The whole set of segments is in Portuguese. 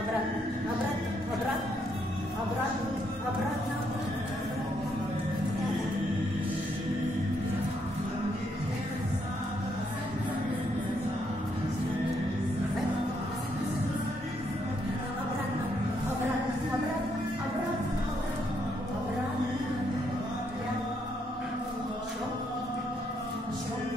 Abrazo.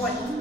Olha.